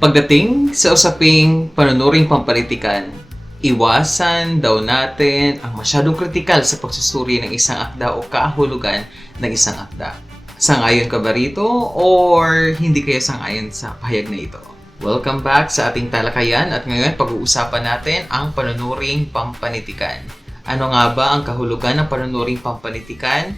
Pagdating sa usaping panunuring pampanitikan, iwasan daw natin ang masyadong kritikal sa pagsusuri ng isang akda o kahulugan ng isang akda. Sangayon ka ba rito or hindi kayo sangayon sa pahayag na ito? Welcome back sa ating talakayan at ngayon pag-uusapan natin ang panunuring pampanitikan. Ano nga ba ang kahulugan ng panunuring pampanitikan?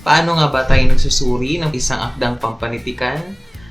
Paano nga ba tayo nagsusuri ng isang akdang pampanitikan?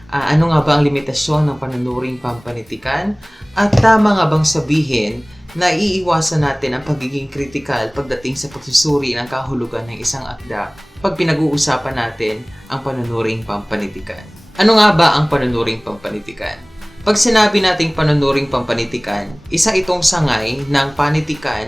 Ah, ano nga ba ang limitasyon ng panunuring pampanitikan? At tama nga bang sabihin na iiwasan natin ang pagiging kritikal pagdating sa pagsusuri ng kahulugan ng isang akda pag pinag-uusapan natin ang panunuring pampanitikan? Ano nga ba ang panunuring pampanitikan? Pag sinabi nating panunuring pampanitikan, isa itong sangay ng panitikan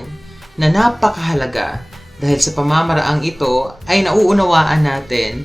na napakahalaga dahil sa pamamaraang ito ay nauunawaan natin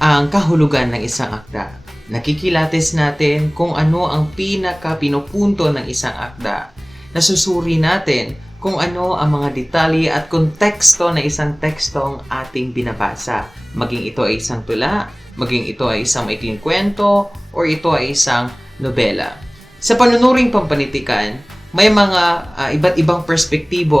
ang kahulugan ng isang akda. Nakikilates natin kung ano ang pinaka pinupunto ng isang akda. Nasusuri natin kung ano ang mga detalye at konteksto ng isang tekstong ating binabasa. Maging ito ay isang tula, maging ito ay isang maikling kwento, or ito ay isang nobela. Sa panunuring pampanitikan, may mga ah, iba't ibang perspektibo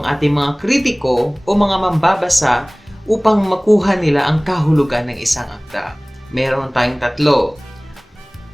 ang ating mga kritiko o mga mambabasa upang makuha nila ang kahulugan ng isang akda. Meron tayong tatlo.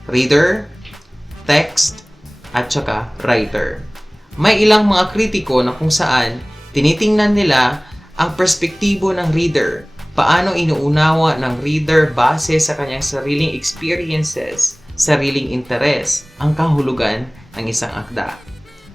Reader, text, at saka writer. May ilang mga kritiko na kung saan tinitingnan nila ang perspektibo ng reader, paano inuunawa ng reader base sa kanyang sariling experiences, sariling interes, ang kahulugan ng isang akda.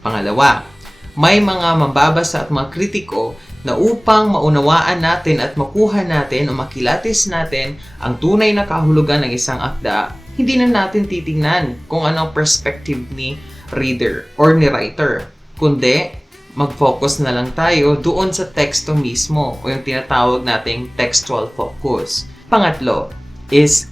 Pangalawa, may mga mambabasa at mga kritiko na upang maunawaan natin at makuha natin o makilatis natin ang tunay na kahulugan ng isang akda, hindi na natin titingnan kung ano ang perspective ni reader or ni writer, kundi mag-focus na lang tayo doon sa teksto mismo o yung tinatawag nating textual focus. Pangatlo is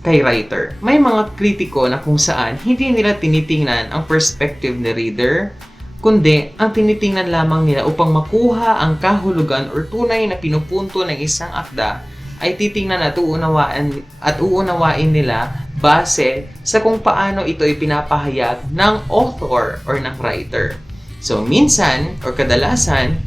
kay writer. May mga kritiko na kung saan hindi nila tinitingnan ang perspective ni reader, kundi ang tinitingnan lamang nila upang makuha ang kahulugan or tunay na pinupunto ng isang akda ay titingnan at uunawaan at uunawain nila base sa kung paano ito ay pinapahayag ng author or ng writer. So, minsan or kadalasan,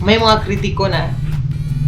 may mga kritiko na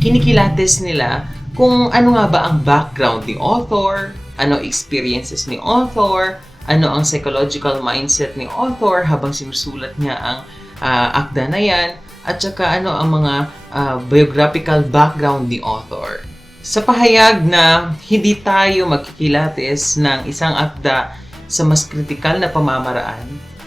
kinikilates nila kung ano nga ba ang background ni author, ano experiences ni author, ano ang psychological mindset ni author habang sinusulat niya ang ah, akda na yan, at saka ano ang mga ah, biographical background ni author. Sa pahayag na hindi tayo magkikilates ng isang akda sa mas kritikal na pamamaraan,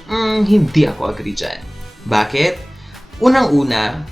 mm, hindi ako agree dyan. Bakit? Unang-una,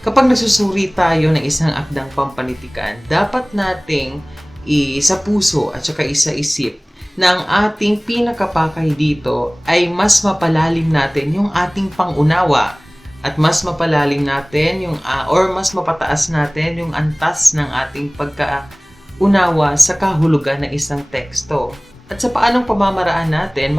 kapag nagsusuri tayo ng isang akdang pampanitikan, dapat nating isa puso at saka isa isip na ang ating pinakapakay dito ay mas mapalalim natin yung ating pangunawa at mas mapalalim natin yung ah, or mas mapataas natin yung antas ng ating pagkaunawa sa kahulugan ng isang teksto. At sa paanong pamamaraan natin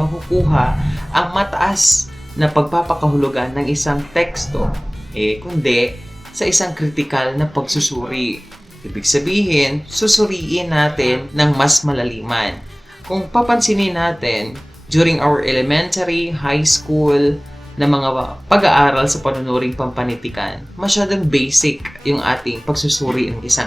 makukuha ang mataas na pagpapakahulugan ng isang teksto eh kundi sa isang kritikal na pagsusuri. Ibig sabihin, susuriin natin ng mas malaliman. Kung papansinin natin, during our elementary, high school, na mga pag-aaral sa panunuring pampanitikan, masyadong basic yung ating pagsusuri ng isang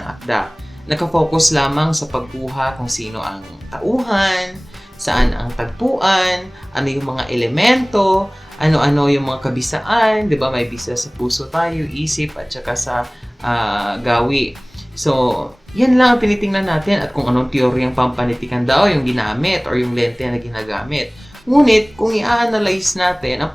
akda. Nakafocus lamang sa pagkuha kung sino ang tauhan, saan ang tagpuan, ano yung mga elemento, ano-ano yung mga kabisaan, 'di ba? May bisa sa puso tayo, isip at saka sa ah, gawi. So, yan lang ang tinitingnan natin at kung anong teoryang pampanitikan daw yung ginamit or yung lente na ginagamit. Ngunit, kung i-analyze natin ang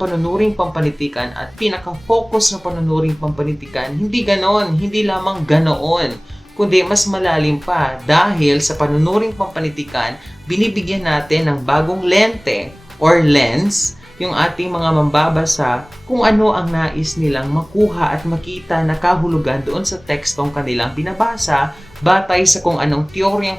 panunuring pampanitikan at pinaka-focus ng panunuring pampanitikan, hindi ganon, hindi lamang ganoon, kundi mas malalim pa dahil sa panunuring pampanitikan, binibigyan natin ng bagong lente or lens yung ating mga mambabasa kung ano ang nais nilang makuha at makita na kahulugan doon sa tekstong kanilang binabasa batay sa kung anong teoryang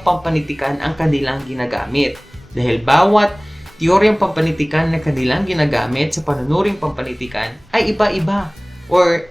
pampanitikan ang kanilang ginagamit. Dahil bawat teoryang pampanitikan na kanilang ginagamit sa panunuring pampanitikan ay iba-iba or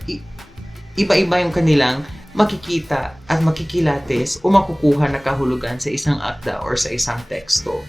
iba-iba yung kanilang makikita at makikilates o makukuha na kahulugan sa isang akda or sa isang teksto.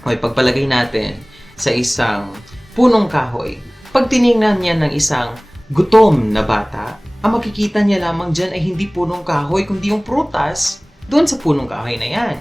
Okay, pagpalagay natin sa isang punong kahoy. Pag tiningnan niya ng isang gutom na bata, ang makikita niya lamang dyan ay hindi punong kahoy, kundi yung prutas doon sa punong kahoy na yan.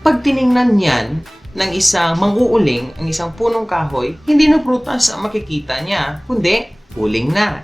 Pag tiningnan niyan ng isang manguuling, ang isang punong kahoy, hindi na prutas ang makikita niya, kundi uling na.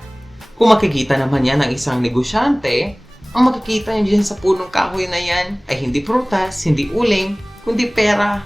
Kung makikita naman yan ng isang negosyante, ang makikita niya dyan sa punong kahoy na yan ay hindi prutas, hindi uling, kundi pera.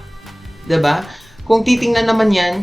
ba? Kung titingnan naman yan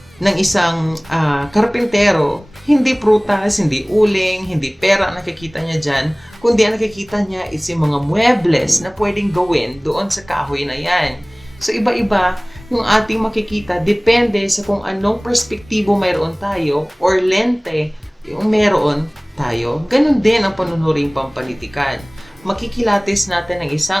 ng isang ah, karpintero, hindi prutas, hindi uling, hindi pera ang nakikita niya dyan, kundi ang nakikita niya is yung mga muebles na pwedeng gawin doon sa kahoy na yan. So, iba-iba yung ating makikita depende sa kung anong perspektibo mayroon tayo or lente yung meron tayo. Ganon din ang panunuring pampanitikan. Makikilatis natin ng isang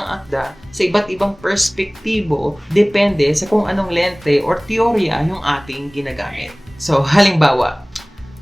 akda sa iba't ibang perspektibo depende sa kung anong lente or teorya yung ating ginagamit. So, halimbawa,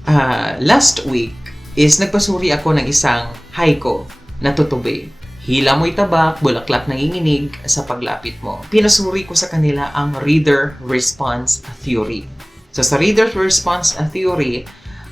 ah, last week is nagpasuri ako ng isang haiku na tutubi. Hila mo'y tabak, bulaklak nanginginig sa paglapit mo. Pinasuri ko sa kanila ang reader response theory. So sa reader response theory,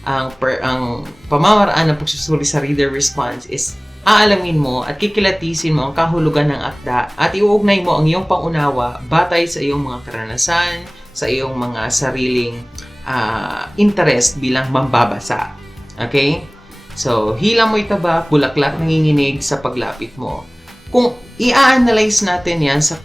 ang per, ang pamamaraan ng pagsusuri sa reader response is aalamin mo at kikilatisin mo ang kahulugan ng akda at iuugnay mo ang iyong pangunawa batay sa iyong mga karanasan, sa iyong mga sariling ah, interest bilang mambabasa. Okay? So, hila mo'y tabak, bulaklak nanginginig sa paglapit mo. Kung i-analyze natin yan sa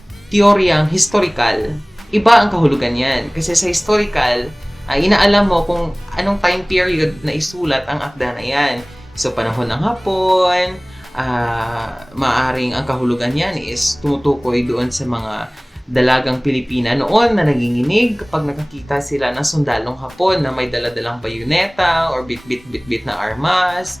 teoryang historical, iba ang kahulugan yan. Kasi sa historical, ay inaalam mo kung anong time period na isulat ang akda na yan. So, panahon ng hapon, ah maaring ang kahulugan yan is tumutukoy doon sa mga dalagang Pilipina noon na naginginig kapag nakakita sila ng sundalong hapon na may daladalang bayoneta or bit-bit-bit-bit na armas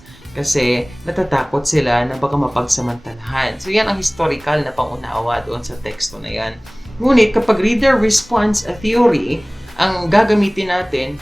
kasi natatakot sila na baka mapagsamantalahan. So yan ang historical na pangunawa doon sa teksto na yan. Ngunit kapag reader response theory, ang gagamitin natin,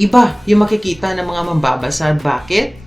iba yung makikita ng mga mambabasa. Bakit?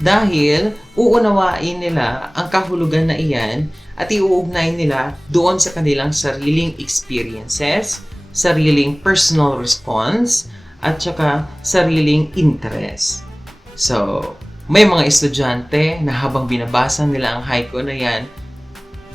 Dahil uunawain nila ang kahulugan na iyan at iuugnay nila doon sa kanilang sariling experiences, sariling personal response, at saka sariling interest. So, may mga estudyante na habang binabasa nila ang haiku na yan,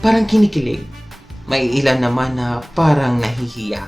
parang kinikilig. May ilan naman na parang nahihiya.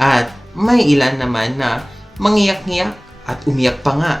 At may ilan naman na mangiyak-ngiyak at umiyak pa nga.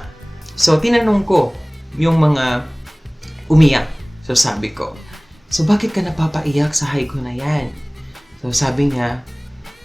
So, tinanong ko yung mga umiyak. So, sabi ko, So, bakit ka napapaiyak sa haiku na yan? So, sabi niya,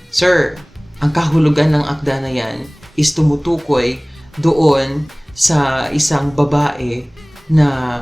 Sir, ang kahulugan ng akda na yan is tumutukoy doon sa isang babae na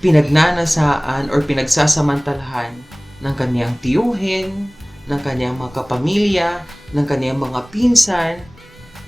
pinagnanasaan or pinagsasamantalahan ng kanyang tiyuhin, ng kanyang mga kapamilya, ng kanyang mga pinsan,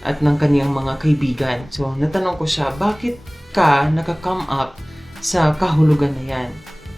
at ng kanyang mga kaibigan. So, natanong ko siya, bakit ka naka-come up sa kahulugan na yan?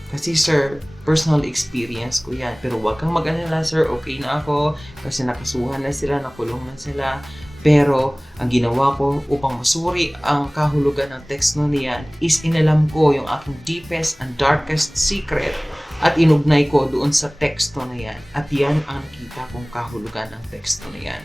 Kasi sir, personal experience ko yan. Pero wag kang mag-alala sir, okay na ako. Kasi nakasuhan na sila, nakulong na sila. Pero ang ginawa ko upang masuri ang kahulugan ng teksto niyan is inalam ko yung aking deepest and darkest secret at inugnay ko doon sa teksto na yan. At yan ang nakita kong kahulugan ng teksto na yan.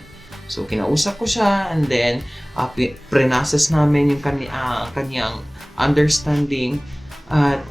So, kinausap ko siya and then uh, pi- prenasas namin yung kani- ah, kanyang understanding at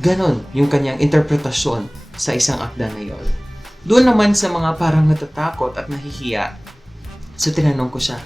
ganon yung kanyang interpretasyon sa isang akda na yon. Doon naman sa mga parang natatakot at nahihiya, so tinanong ko siya,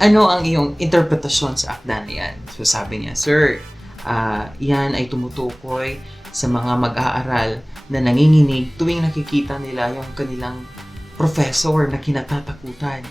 ano ang iyong interpretasyon sa akda na yan? So sabi niya, Sir, ah, yan ay tumutukoy sa mga mag-aaral na nanginginig tuwing nakikita nila yung kanilang professor na kinatatakutan.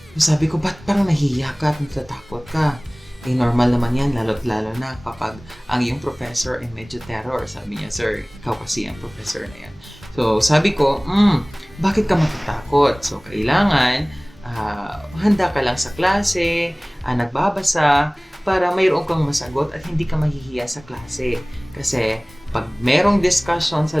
Sabi ko, ba't parang nahihiya ka at natatakot ka? Eh, normal naman yan, lalo't lalo na kapag ang iyong professor ay medyo terror. Sabi niya, sir, ikaw kasi ang professor na yan. So, sabi ko, hmm, bakit ka matatakot? So, kailangan, ah, handa ka lang sa klase, ah, nagbabasa, para mayroon kang masagot at hindi ka mahihiya sa klase. Kasi, pag merong discussion sa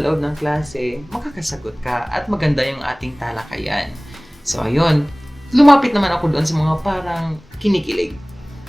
loob ng klase, makakasagot ka at maganda yung ating talakayan. So, ayun. Lumapit naman ako doon sa mga parang kinikilig.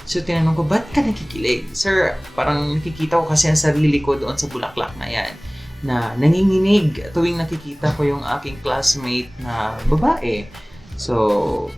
So, tinanong ko, ba't ka nakikilig? Sir, parang nakikita ko kasi ang sarili ko doon sa bulaklak na yan na nanginginig tuwing nakikita ko yung aking classmate na babae So,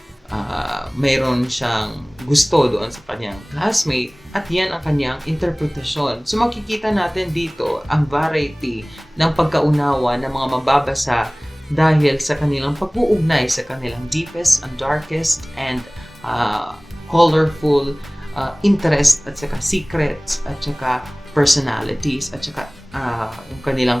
ah, mayroon siyang gusto doon sa kanyang classmate at yan ang kanyang interpretasyon. So makikita natin dito ang variety ng pagkaunawa ng mga mababasa dahil sa kanilang pag-uugnay sa kanilang deepest and darkest and ah, colorful ah, interest at saka secrets at saka personalities at saka ah, yung kanilang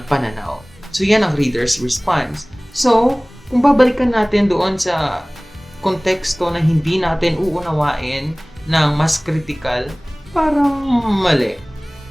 pananaw. So yan ang reader's response. So, kung babalikan natin doon sa konteksto na hindi natin uunawain ng mas critical, parang mali.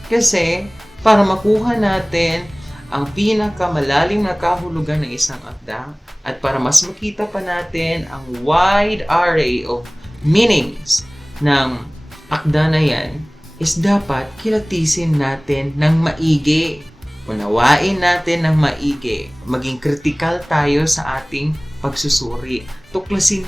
Kasi, para makuha natin ang pinakamalalim na kahulugan ng isang akda at para mas makita pa natin ang wide array of meanings ng akda na yan, is dapat kilatisin natin ng maigi. Unawain natin ng maigi. Maging kritikal tayo sa ating pagsusuri. Tuklasin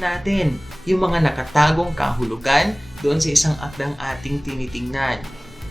natin yung mga nakatagong kahulugan doon sa isang akdang ating tinitingnan.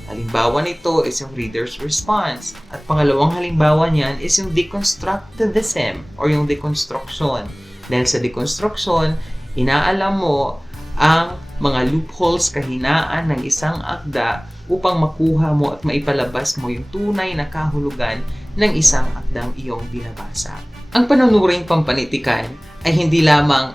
Halimbawa nito is yung reader's response. At pangalawang halimbawa niyan is yung deconstructivism or yung deconstruction. Dahil sa deconstruction, inaalam mo ang mga loopholes, kahinaan ng isang akda upang makuha mo at maipalabas mo yung tunay na kahulugan ng isang akdang iyong binabasa. Ang panunuring pampanitikan ay hindi lamang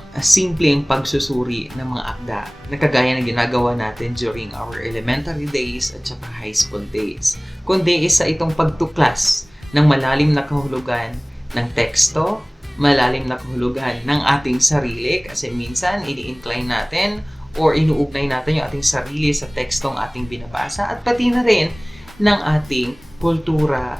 simpleng pagsusuri ng mga akda na kagaya ng ginagawa natin during our elementary days at saka high school days, kundi isa itong pagtuklas ng malalim na kahulugan ng teksto, malalim na kahulugan ng ating sarili kasi minsan ini-incline natin or inuugnay natin yung ating sarili sa tekstong ating binabasa at pati na rin ng ating kultura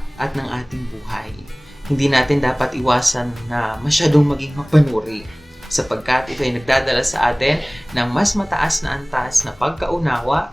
at ng ating buhay. Hindi natin dapat iwasan na masyadong maging mapanuri sapagkat ito ay nagdadala sa atin ng mas mataas na antas na pagkaunawa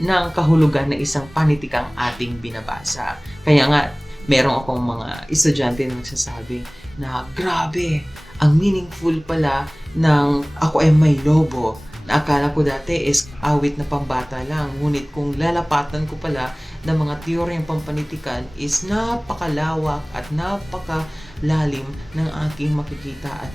ng kahulugan ng isang panitikang ating binabasa. Kaya nga, meron akong mga estudyante na nagsasabi na grabe, ang meaningful pala ng ako ay may lobo na akala ko dati is awit na pambata lang. Ngunit kung lalapatan ko pala ng mga teoryang pampanitikan is napakalawak at napakalalim ng aking makikita at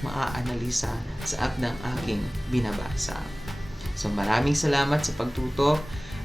maaanalisa sa akdang aking binabasa. So maraming salamat sa pagtutok.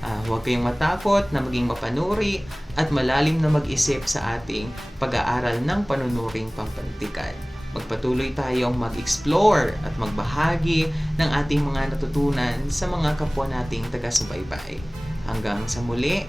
Ah, huwag kayong matakot na maging mapanuri at malalim na mag-isip sa ating pag-aaral ng panunuring pampanitikan magpatuloy tayong mag-explore at magbahagi ng ating mga natutunan sa mga kapwa nating taga-subaybay. Hanggang sa muli,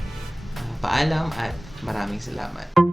ah, paalam at maraming salamat.